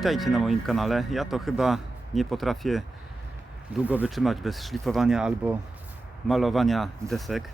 Witajcie na moim kanale. Ja to chyba nie potrafię długo wytrzymać bez szlifowania albo malowania desek.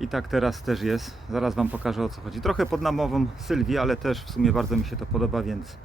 I tak teraz też jest. Zaraz Wam pokażę o co chodzi. Trochę pod namową Sylwii, ale też w sumie bardzo mi się to podoba, więc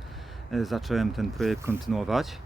e, zacząłem ten projekt kontynuować.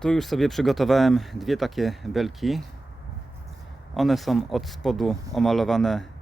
Tu już sobie przygotowałem dwie takie belki. One są od spodu omalowane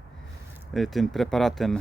tym preparatem y,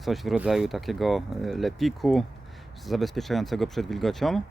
coś w rodzaju takiego y, lepiku zabezpieczającego przed wilgocią.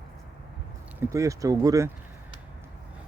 I tu jeszcze u góry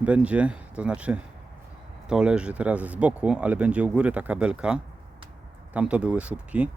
będzie, to znaczy to leży teraz z boku, ale będzie u góry taka belka. Tam to były słupki.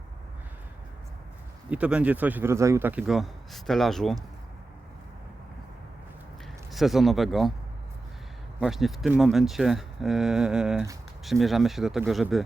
I to będzie coś w rodzaju takiego stelażu sezonowego. Właśnie w tym momencie e, przymierzamy się do tego, żeby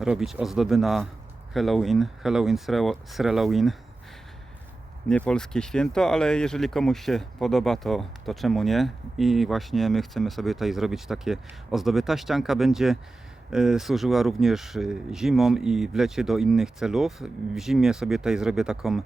robić ozdoby na Halloween. Halloween Sre- Sreloween. Nie polskie święto, ale jeżeli komuś się podoba, to, to czemu nie? I właśnie my chcemy sobie tutaj zrobić takie ozdoby. Ta ścianka będzie e, służyła również e, zimą i w lecie do innych celów. W zimie sobie tutaj zrobię taką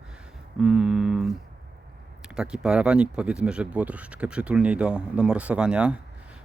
mm, taki parawanik, powiedzmy, żeby było troszeczkę przytulniej do, do morsowania.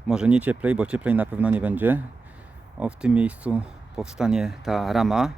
Może nie cieplej, bo cieplej na pewno nie będzie. O, w tym miejscu powstanie ta rama.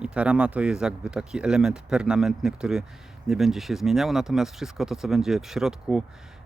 I ta rama to jest jakby taki element permanentny, który nie będzie się zmieniał, natomiast wszystko to, co będzie w środku,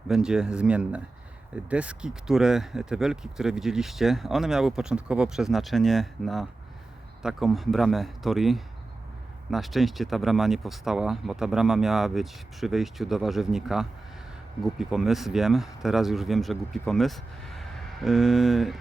będzie zmienne. Deski, które, te belki, które widzieliście, one miały początkowo przeznaczenie na taką bramę Tori, na szczęście ta brama nie powstała, bo ta brama miała być przy wejściu do warzywnika. Głupi pomysł, wiem. Teraz już wiem, że głupi pomysł. Yy,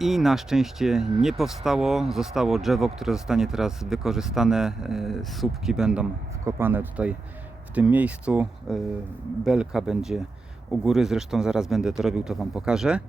I na szczęście nie powstało. Zostało drzewo, które zostanie teraz wykorzystane. Yy, Słupki będą wkopane tutaj w tym miejscu. Yy, Belka będzie u góry, zresztą zaraz będę to robił, to Wam pokażę.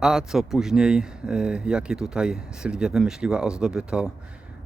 A co później, yy, jakie tutaj Sylwia wymyśliła ozdoby, to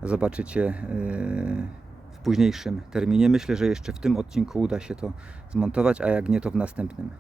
zobaczycie w późniejszym terminie. Myślę, że jeszcze w tym odcinku uda się to zmontować, a jak nie, to w następnym.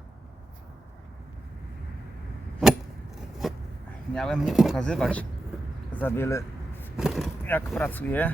Miałem nie pokazywać za wiele, jak pracuję,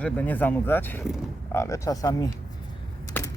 żeby nie zanudzać, ale czasami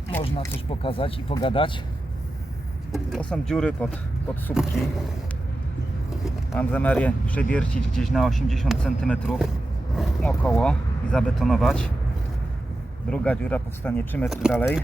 można coś pokazać i pogadać. To są dziury pod, pod słupki. Mam zamiar je przewiercić gdzieś na 80 cm około i zabetonować. Druga dziura powstanie 3 metry dalej.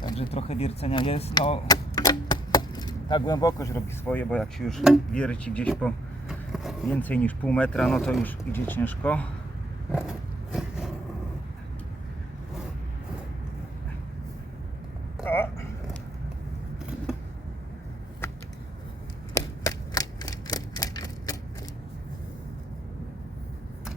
Także trochę wiercenia jest. No, ta głębokość robi swoje, bo jak się już wierci gdzieś po więcej niż pół metra, no to już idzie ciężko.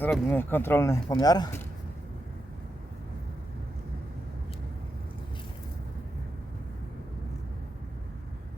Zrobimy kontrolny pomiar.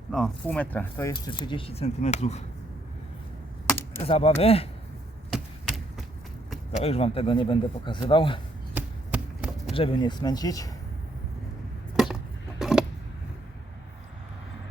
No, pół metra, to jeszcze 30 cm zabawy. To już Wam tego nie będę pokazywał, żeby nie smęcić.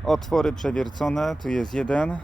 Otwory przewiercone, tu jest jeden,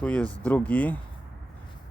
tu jest drugi.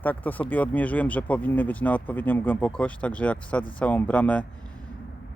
Tak to sobie odmierzyłem, że powinny być na odpowiednią głębokość, także jak wsadzę całą bramę,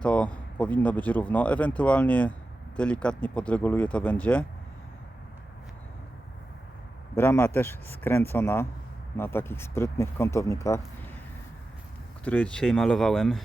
to powinno być równo. Ewentualnie delikatnie podreguluję, to będzie. Brama też skręcona na takich sprytnych kątownikach, które dzisiaj malowałem,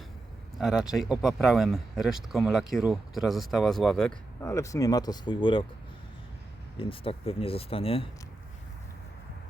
a raczej opaprałem resztką lakieru, która została z ławek, ale w sumie ma to swój urok, więc tak pewnie zostanie.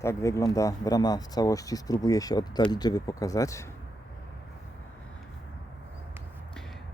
Tak wygląda brama w całości. Spróbuję się oddalić, żeby pokazać.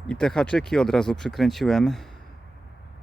I te haczyki od razu przykręciłem,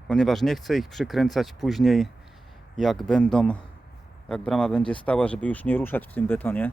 ponieważ nie chcę ich przykręcać później, jak będą, jak brama będzie stała, żeby już nie ruszać w tym betonie.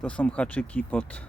To są haczyki pod,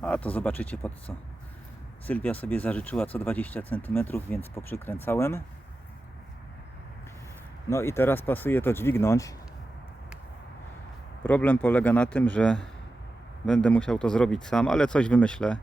a to zobaczycie pod co. Sylwia sobie zażyczyła co 20 cm, więc poprzykręcałem. No i teraz pasuje to dźwignąć. Problem polega na tym, że będę musiał to zrobić sam, ale coś wymyślę.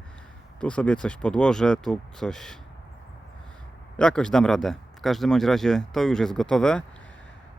Tu sobie coś podłożę, tu coś. Jakoś dam radę. W każdym bądź razie to już jest gotowe.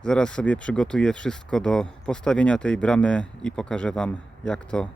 Zaraz sobie przygotuję wszystko do postawienia tej bramy i pokażę Wam, jak to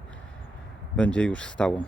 będzie już stało.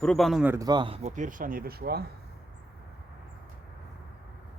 Próba numer dwa, bo pierwsza nie wyszła.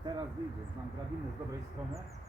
Teraz wyjdzie. Mam drabinę z dobrej strony.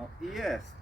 No i jest.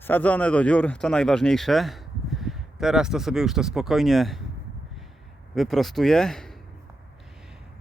Sadzone do dziur, to najważniejsze. Teraz to sobie już to spokojnie wyprostuję.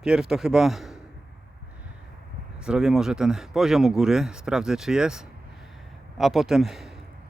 Pierw to chyba zrobię może ten poziom u góry, sprawdzę czy jest, a potem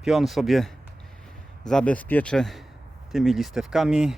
pion sobie zabezpieczę tymi listewkami.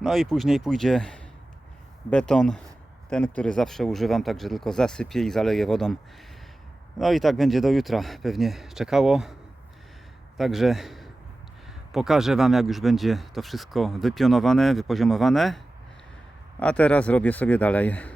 No i później pójdzie beton, ten, który zawsze używam, także tylko zasypię i zaleję wodą. No i tak będzie do jutra pewnie czekało. Także pokażę Wam, jak już będzie to wszystko wypionowane, wypoziomowane. A teraz robię sobie dalej.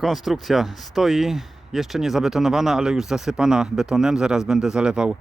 Konstrukcja stoi, jeszcze nie zabetonowana, ale już zasypana betonem. Zaraz będę zalewał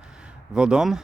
wodą.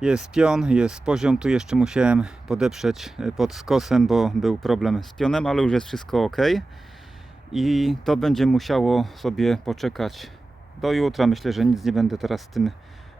Jest pion, jest poziom. Tu jeszcze musiałem podeprzeć e, pod skosem, bo był problem z pionem, ale już jest wszystko ok. I to będzie musiało sobie poczekać do jutra. Myślę, że nic nie będę teraz z tym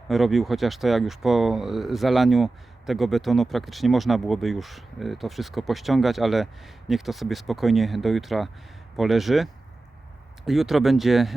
robił, chociaż to jak już po e, zalaniu tego betonu praktycznie można byłoby już e, to wszystko pościągać, ale niech to sobie spokojnie do jutra poleży. Jutro będzie e,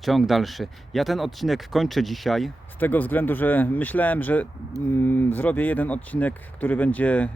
ciąg dalszy. Ja ten odcinek kończę dzisiaj z tego względu, że myślałem, że mm, zrobię jeden odcinek, który będzie e,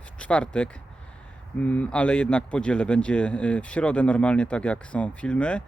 w czwartek, mm, ale jednak podzielę. Będzie e, w środę normalnie, tak jak są filmy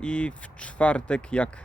i w czwartek, jak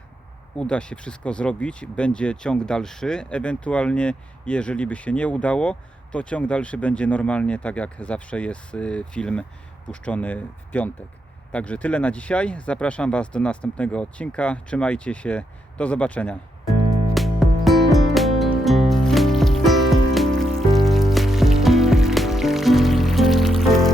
uda się wszystko zrobić, będzie ciąg dalszy. Ewentualnie, jeżeli by się nie udało, to ciąg dalszy będzie normalnie, tak jak zawsze jest y, film puszczony w piątek. Także tyle na dzisiaj. Zapraszam Was do następnego odcinka. Trzymajcie się. Do zobaczenia.